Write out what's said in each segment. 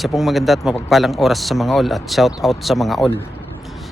Isa pong maganda at mapagpalang oras sa mga all at shout out sa mga all.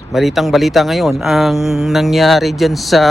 Balitang balita ngayon ang nangyari dyan sa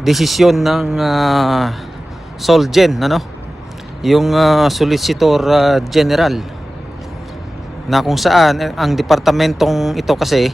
desisyon ng uh, Solgen ano? Yung ah, Solicitor ah, General na kung saan eh, ang departamentong ito kasi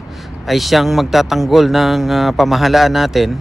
ay siyang magtatanggol ng ah, pamahalaan natin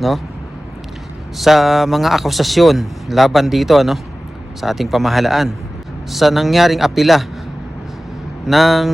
no sa mga akusasyon laban dito ano sa ating pamahalaan sa nangyaring apila ng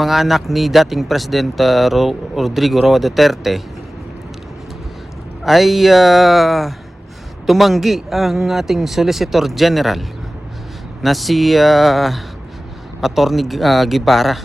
mga anak ni dating President uh, Ro- Rodrigo Roa Duterte ay uh, tumanggi ang ating Solicitor General na si uh, Attorney uh, Gibara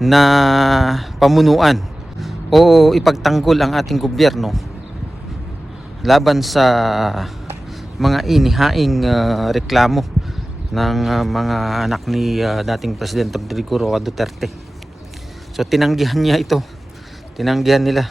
na pamunuan o ipagtanggol ang ating gobyerno laban sa mga inihaing uh, reklamo ng uh, mga anak ni uh, dating President Rodrigo Roa Duterte. So tinanggihan niya ito. Tinanggihan nila.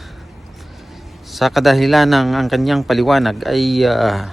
Sa kadahilan ng ang kanyang paliwanag ay uh,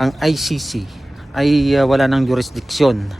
ang ICC ay uh, wala ng jurisdiksyon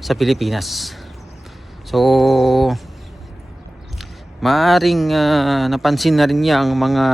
sa Pilipinas. So maaring uh, napansin na rin niya ang mga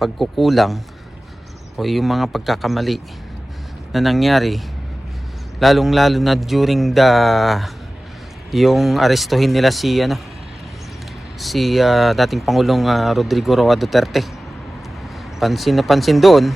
pagkukulang o yung mga pagkakamali na nangyari lalong lalo na during the yung arestuhin nila si ano si ah, dating Pangulong ah, Rodrigo Roa Duterte. Pansin na pansin doon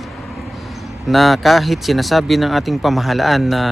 na kahit sinasabi ng ating pamahalaan na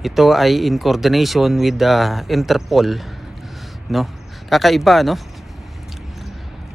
ito ay in coordination with the Interpol no? Kakaiba no?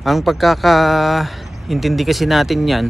Ang pagkakaintindi kasi natin yan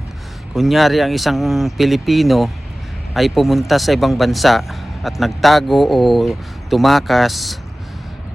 kunyari ang isang Pilipino ay pumunta sa ibang bansa at nagtago o tumakas.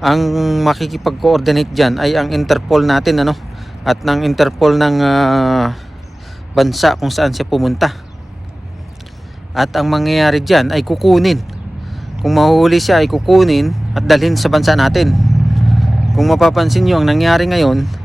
Ang makikipag-coordinate dyan ay ang Interpol natin ano? At ng Interpol ng ah, bansa kung saan siya pumunta. At ang mangyayari dyan ay kukunin. Kung mahuhuli siya ay kukunin at dalhin sa bansa natin. Kung mapapansin nyo ang nangyari ngayon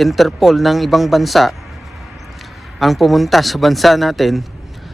Interpol ng ibang bansa ang pumunta sa bansa natin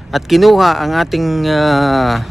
at kinuha ang ating ah,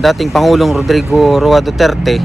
dating Pangulong Rodrigo Roa Duterte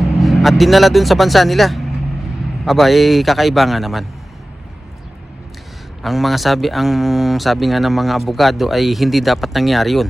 at dinala dun sa bansa nila. Aba eh kakaiba nga naman. Ang mga sabi ang sabi nga ng mga abogado ay hindi dapat nangyari yun.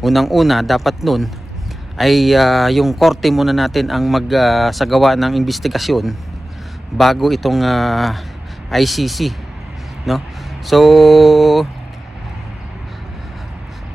Unang-una dapat nun ay ah, yung korte muna natin ang magsagawa ng investigasyon bago itong ah, ICC no? So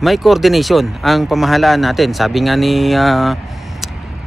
may coordination ang pamahalaan natin. Sabi nga ni ah,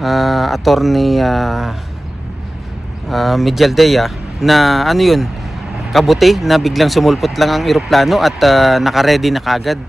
ah, attorney uh, Medialdea na ano yun kabuti na biglang sumulpot lang ang eroplano at ah, naka-ready na kagad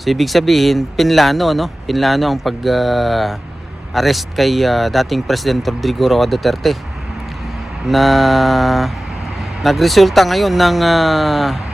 so ibig sabihin pinlano no? Pinlano ang pag ah, arrest kay ah, dating President Rodrigo Roa Duterte na nagresulta ngayon ng ah,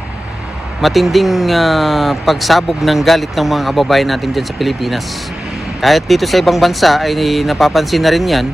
matinding ah, pagsabog ng galit ng mga kababayan natin dyan sa Pilipinas. Kahit dito sa ibang bansa ay napapansin na rin yan.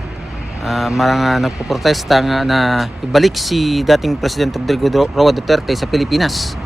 Uh, marang nagpoprotesta nga na ibalik si dating President Rodrigo Roa Duterte sa Pilipinas.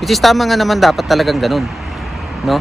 Which is tama nga naman dapat talagang ganun. No?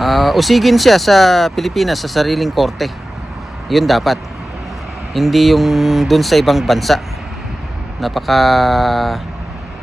Ah, usigin siya sa Pilipinas sa sariling korte. Yun dapat. Hindi yung dun sa ibang bansa. Napaka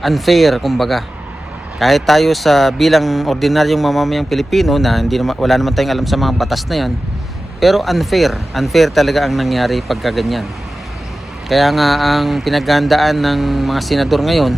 unfair kumbaga. Kahit tayo sa bilang ordinaryong mamamayang Pilipino na hindi wala naman tayong alam sa mga batas na yan pero unfair unfair talaga ang nangyari pagka ganyan. Kaya nga ang pinaghandaan ng mga senador ngayon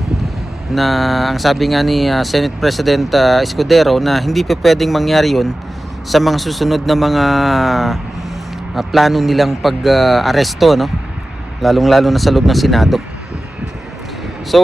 na ang sabi nga ni uh, Senate President uh, Escudero na hindi pa pwedeng mangyari yun sa mga susunod na mga uh, plano nilang pag-aresto no? Lalong lalo na sa loob ng Senado So,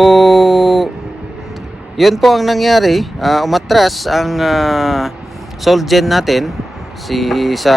yun po ang nangyari. Ah, umatras ang uh, Solgen natin si sa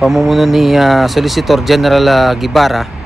pamumuno ni ah, Solicitor General ah, Gibara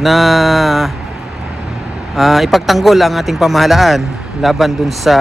na ah, ipagtanggol ang ating pamahalaan laban dun sa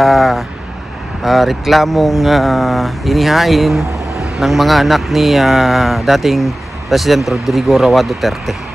ah, reklamong ah, inihain ng mga anak ni ah, dating President Rodrigo Roa Duterte.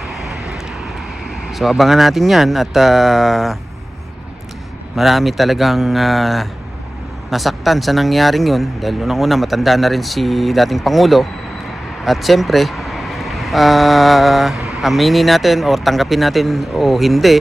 So abangan natin 'yan at ah, marami talagang ah, nasaktan sa nangyaring yun dahil unang-una matanda na rin si dating Pangulo. At siyempre ah, aminin natin o tanggapin natin o hindi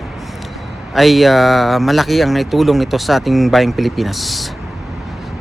ay ah, malaki ang naitulong nito sa ating bayang Pilipinas.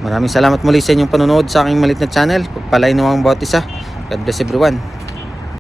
Maraming salamat muli sa inyong panonood sa aking malit na channel. Pagpalain naman bawat isa. God bless everyone